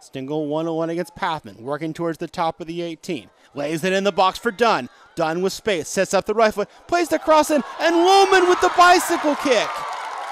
Stengel 101 against Pathman, working towards the top of the 18. Lays it in the box for Dunn. Dunn with space, sets up the right foot, plays the cross in, and Lohman with the bicycle kick.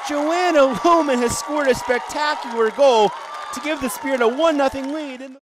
Joanna Lohman has scored a spectacular goal to give the Spirit a 1 0 lead.